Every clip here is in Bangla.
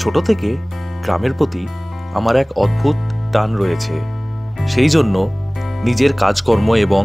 ছোট থেকে গ্রামের প্রতি আমার এক অদ্ভুত টান রয়েছে। সেই জন্য নিজের কাজকর্ম এবং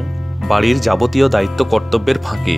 বাড়ির যাবতীয় দায়িত্ব কর্তব্যের ফাঁকে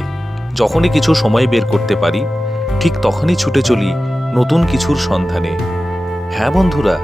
যখনই কিছু সময় বের করতে পারি, ঠিক তখনই ছুটে চলি নতুন কিছুর সন্ধানে। হ্যাঁ বন্ধুরা,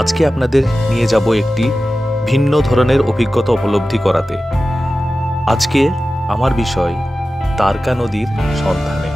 আজকে আপনাদের নিয়ে যাব একটি ভিন্ন ধরনের অভিজ্ঞতা উপলব্ধি করাতে। আজকে আমার বিষয় তারকা নদীর সন্ধানে।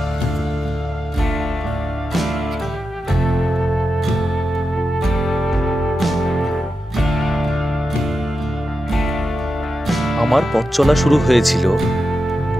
আমার পথ চলা শুরু হয়েছিল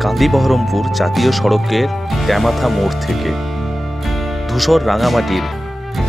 কান্দি বহরমপুর জাতীয় সড়কের ট্যামাথা মোড় থেকে। ধূসর রাঙামাটির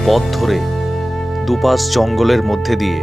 পথ ধরে দুপাশ জঙ্গলের মধ্যে দিয়ে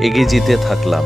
এগিয়ে যেতে থাকলাম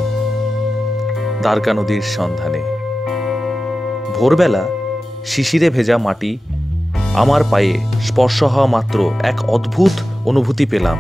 দ্বারকা নদীর সন্ধানে। ভোরবেলা শিশিরে ভেজা মাটি আমার পায়ে স্পর্শ হওয়া মাত্র এক অদ্ভুত অনুভূতি পেলাম।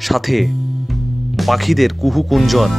সাথে পাখিদের কুহু কুঞ্জন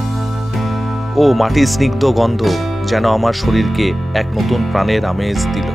ও মাটির স্নিগ্ধ গন্ধ যেন আমার শরীরকে এক নতুন প্রাণের আমেজ দিল।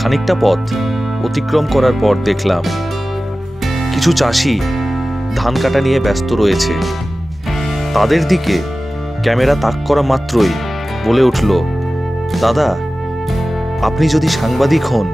খানিকটা পথ অতিক্রম করার পর দেখলাম, কিছু চাষি ধান কাটা নিয়ে ব্যস্ত রয়েছে। তাদের দিকে ক্যামেরা তাক করা মাত্রই বলে উঠল, দাদা, আপনি যদি সাংবাদিক হন,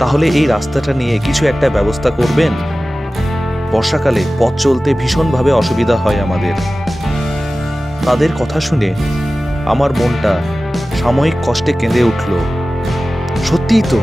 তাহলে এই রাস্তাটা নিয়ে কিছু একটা ব্যবস্থা করবেন? বর্ষাকালে পথ চলতে ভীষণভাবে অসুবিধা হয় আমাদের। তাদের কথা শুনে আমার মনটা সাময়িক কষ্টে কেঁদে উঠল। সত্যিই তো,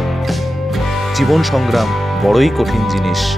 জীবন সংগ্রাম বড়ই কঠিন জিনিস।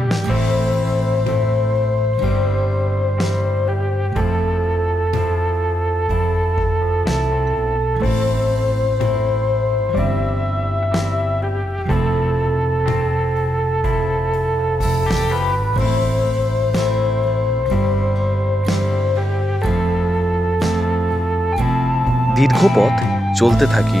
পথ চলতে থাকি,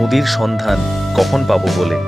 নদীর সন্ধান কখন পাব বলে।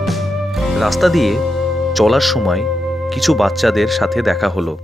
রাস্তা দিয়ে চলার সময় কিছু বাচ্চাদের সাথে দেখা হলো।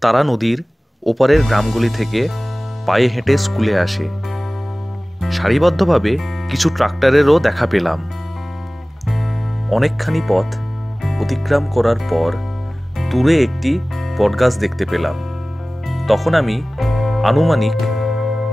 তারা নদীর ওপারের গ্রামগুলি থেকে পায়ে হেঁটে স্কুলে আসে। সারিবদ্ধভাবে কিছু ট্রাক্টরেরও দেখা পেলাম। অনেকখানি পথ অতিক্রম করার পর দূরে একটি বটগাছ দেখতে পেলাম। তখন আমি আনুমানিক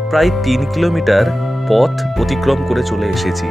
প্রায় তিন কিলোমিটার পথ অতিক্রম করে চলে এসেছি।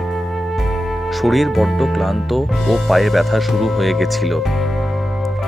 শরীর বড্ড ক্লান্ত ও পায়ে ব্যথা শুরু হয়ে গেছিল।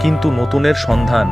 কিন্তু নতুনের সন্ধান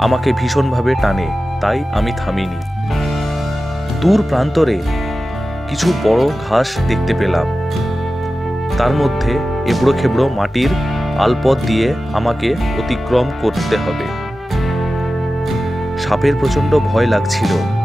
আমাকে ভীষণভাবে টানে, তাই আমি থামিনি। দূর প্রান্তরে কিছু বড় ঘাস দেখতে পেলাম। তার মধ্যে এবড়ো খেবড়ো মাটির আলপথ দিয়ে আমাকে অতিক্রম করতে হবে। সাপের প্রচণ্ড ভয় লাগছিল।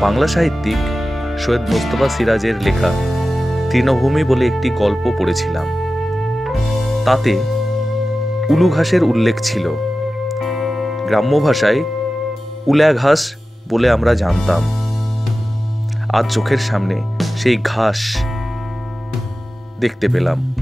বাংলা সাহিত্যিক সৈয়দ মোস্তফা সিরাজের লেখা তৃণভূমি বলে একটি গল্প পড়েছিলাম। তাতে উলু ঘাসের উল্লেখ ছিল। গ্রাম্য ভাষায় উলা ঘাস বলে আমরা জানতাম। আজ চোখের সামনে সেই ঘাস দেখতে পেলাম।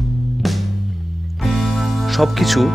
সবকিছু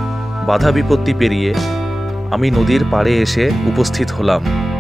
বাধা বিপত্তি পেরিয়ে আমি নদীর পাড়ে এসে উপস্থিত হলাম।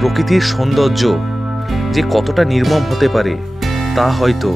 প্রকৃতির সৌন্দর্য যে কতটা নির্মম হতে পারে, তা হয়তো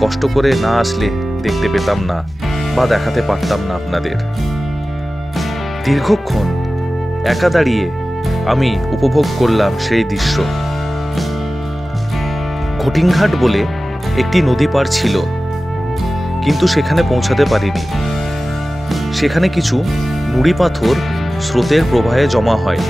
কষ্ট করে না আসলে দেখতে পেতাম না বা দেখাতে পারতাম না আপনাদের। দীর্ঘক্ষণ একা দাঁড়িয়ে আমি উপভোগ করলাম সেই দৃশ্য। ঘটিংঘাট বলে একটি নদী পার ছিল, কিন্তু সেখানে পৌঁছাতে পারিনি। সেখানে কিছু নুড়ি পাথর স্রোতের প্রবাহে জমা হয়।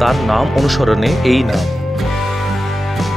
তার নাম অনুসরণে এই নাম।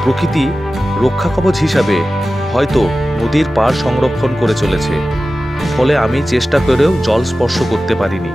প্রকৃতি রক্ষা কবচ হিসাবে হয়তো নদীর পার সংরক্ষণ করে চলেছে, ফলে আমি চেষ্টা করেও জল স্পর্শ করতে পারিনি।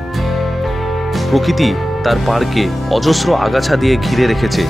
প্রকৃতি তার পার্কে অজস্র আগাছা দিয়ে ঘিরে রেখেছে,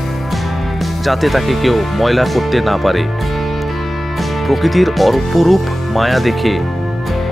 যাতে তাকে কেউ ময়লা করতে না পারে। প্রকৃতির অপরূপ মায়া দেখে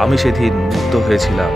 আমি সেদিন মুগ্ধ হয়েছিলাম।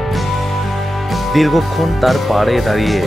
দীর্ঘক্ষণ তার পাড়ে দাঁড়িয়ে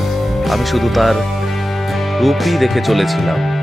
আমি শুধু তার রূপই দেখে চলেছিলাম।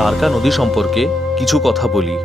দ্বারকা নদী সম্পর্কে কিছু কথা বলি।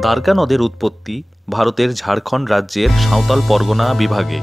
দ্বারকা নদের উৎপত্তি ভারতের ঝাড়খণ্ড রাজ্যের সাঁওতাল পরগনা বিভাগে।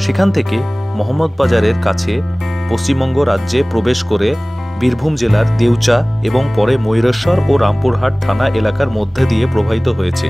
সেখান থেকে মোহাম্মদবাজারের কাছে পশ্চিমবঙ্গ রাজ্যে প্রবেশ করে বীরভূম জেলার দেউচা এবং পরে ময়ূরেশ্বর ও রামপুরহাট থানা এলাকার মধ্যে দিয়ে প্রবাহিত হয়েছে।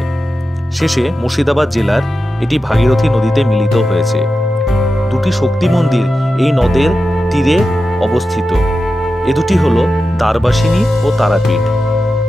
শেষে মুর্শিদাবাদ জেলার এটি ভাগীরথী নদীতে মিলিত হয়েছে। দুটি শক্তি মন্দির এই নদের তীরে অবস্থিত। এ দুটি হল দ্বারবাসিনী ও তারাপীঠ।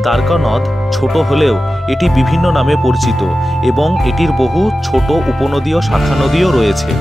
দ্বারকা নদ ছোট হলেও এটি বিভিন্ন নামে পরিচিত এবং এটির বহু ছোট উপনদী ও শাখা নদীও রয়েছে।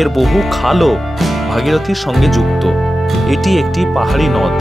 এর বহু খালও ভাগীরথীর সঙ্গে যুক্ত। এটি একটি পাহাড়ি নদ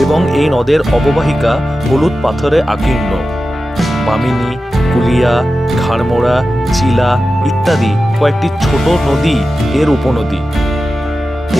এবং এই নদের অববাহিকা হলুদ পাথরে আকীর্ণ। বামিনী, কুলিয়া, ঘাড়মোড়া, চিলা ইত্যাদি কয়েকটি ছোট নদী এর উপনদী।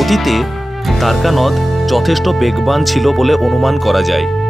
অতীতে দ্বারকা নদ যথেষ্ট বেগবান ছিল বলে অনুমান করা যায়।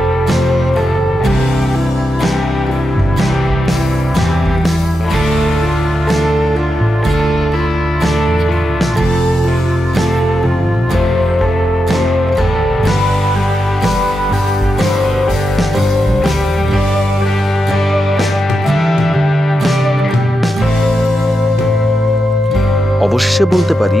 অবশেষে বলতে পারি,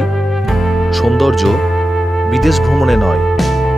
সৌন্দর্য বিদেশ ভ্রমণে নয়।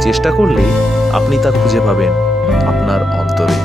চেষ্টা করলে আপনি তা খুঁজে পাবেন আপনার অন্তরে।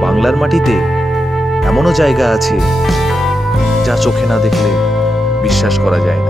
বাংলার মাটিতে এমনও জায়গা আছে যা চোখে না দেখলে বিশ্বাস করা যায় না।